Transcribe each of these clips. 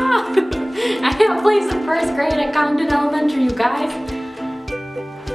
I have a place in first grade at Congdon Elementary, you guys.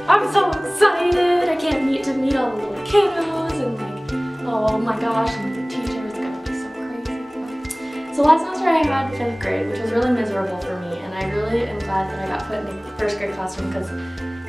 I'm so excited. I can't meet to meet all the little kiddos and like, oh my gosh, and the teacher is gonna be so crazy. So last semester I had fifth grade, which was really miserable for me, and I really am glad that I got put in the first grade classroom because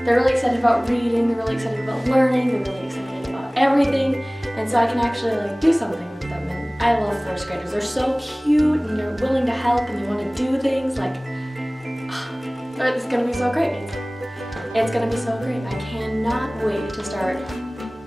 they're really excited about reading, they're really excited about learning, they're really excited about everything, and so I can actually like do something I love first graders. They're so cute and they're willing to help and they want to do things like oh, it's gonna be so great. It's, it's gonna be so great. I cannot wait to start.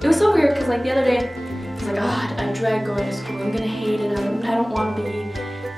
It was so weird because like the other day, I was like, God, I dread going to school. I'm gonna hate it. I don't, I don't want to be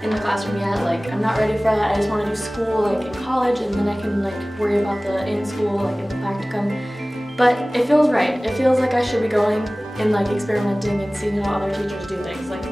in the classroom yet. Like I'm not ready for that. I just want to do school like in college and then I can like worry about the in school like in the practicum. But it feels right. It feels like I should be going and like experimenting and seeing how other teachers do things. Like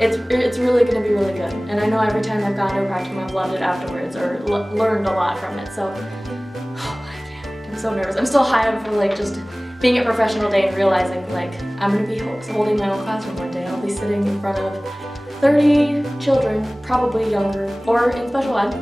it's it's really going to be really good. And I know every time I've gone to a practicum, I've loved it afterwards or learned a lot from it. So oh, I can't. I'm so nervous. I'm still high on for like just being a professional day and realizing like I'm going to be holding my own classroom one day. I'll be sitting in front of 30 children, probably younger, or in special ed,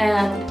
and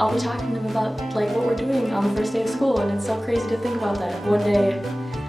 I'll be talking to them about like what we're doing on the first day of school, and it's so crazy to think about that. One day,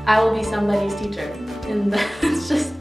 I will be somebody's teacher, and it's just,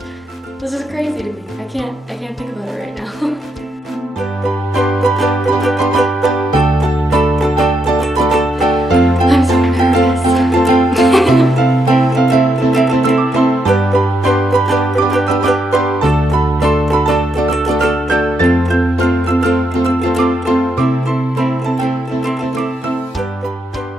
this is crazy to me. I can't, I can't think about it right now.